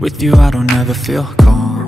With you I don't ever feel calm.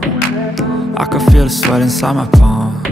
I can feel the sweat inside my palms.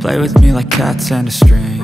Play with me like cats and a string.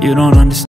You don't understand